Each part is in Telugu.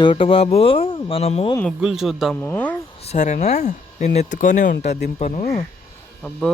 చోటు బాబు మనము ముగ్గులు చూద్దాము. సరేనా? నిన్ను ఎత్తుకొనే ఉంటా దింపను. అబ్బో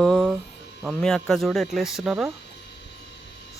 మమ్మీ అక్క చూడు ఎట్లా వేస్తున్నారో.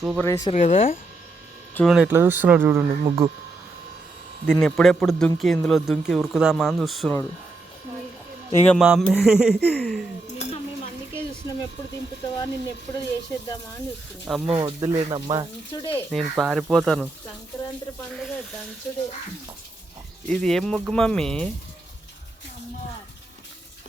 సూపర్ వేసారు కదా. చూడండి ఎట్లా చూస్తున్నాడు చూడండి ముగ్గు. దీన్ని ఎప్పుడెప్పుడు దుంకి ఇందులో దుంకి ఉరుకుదామా అని చూస్తున్నాడు. ఇక మా అమ్మ అమ్మా దంచుడే. నేను పారిపోతాను. సంక్రాంతి పండుగ ఇది ఏం ముగ్గు మమ్మీ?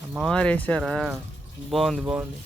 అమ్మవారు వేసారా బాగుంది బాగుంది.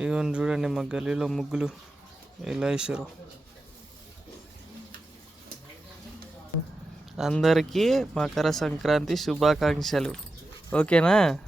ఇదిగోండి చూడండి మా గల్లీలో ముగ్గులు ఎలా వేసారు అందరికీ మకర సంక్రాంతి శుభాకాంక్షలు. ఓకేనా?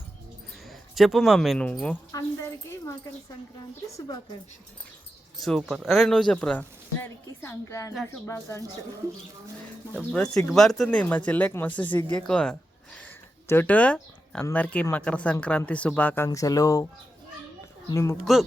చెప్పు మమ్మీ నువ్వు. అందరికీ మకర సంక్రాంతి శుభాకాంక్షలు. సూపర్. అరే నువ్వు చెప్పురా? సంక్రాంతి శుభాకాంక్షలు. సిగ్గుపడుతుంది. మా చెల్లెకి మస్తు సిగ్గు ఎక్కువ. చోటు అందరికీ మకర సంక్రాంతి శుభాకాంక్షలు. నీ ముక్కు